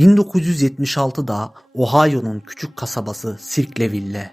1976'da Ohio'nun küçük kasabası Sirkleville.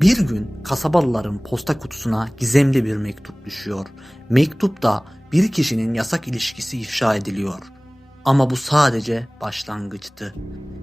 Bir gün kasabalıların posta kutusuna gizemli bir mektup düşüyor. Mektupta bir kişinin yasak ilişkisi ifşa ediliyor. Ama bu sadece başlangıçtı.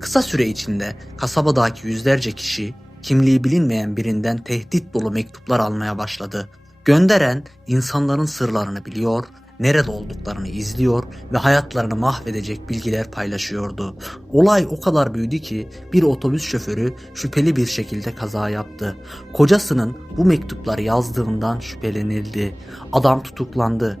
Kısa süre içinde kasabadaki yüzlerce kişi kimliği bilinmeyen birinden tehdit dolu mektuplar almaya başladı. Gönderen insanların sırlarını biliyor, nerede olduklarını izliyor ve hayatlarını mahvedecek bilgiler paylaşıyordu. Olay o kadar büyüdü ki bir otobüs şoförü şüpheli bir şekilde kaza yaptı. Kocasının bu mektupları yazdığından şüphelenildi. Adam tutuklandı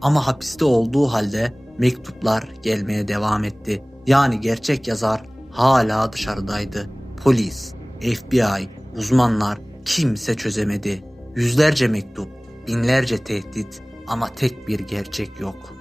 ama hapiste olduğu halde mektuplar gelmeye devam etti. Yani gerçek yazar hala dışarıdaydı. Polis, FBI, uzmanlar kimse çözemedi. Yüzlerce mektup, binlerce tehdit ama tek bir gerçek yok.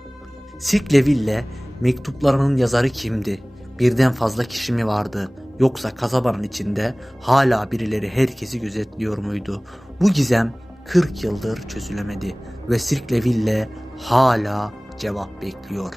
Sikleville mektuplarının yazarı kimdi? Birden fazla kişi mi vardı? Yoksa kasabanın içinde hala birileri herkesi gözetliyor muydu? Bu gizem 40 yıldır çözülemedi ve Sirkleville hala cevap bekliyor.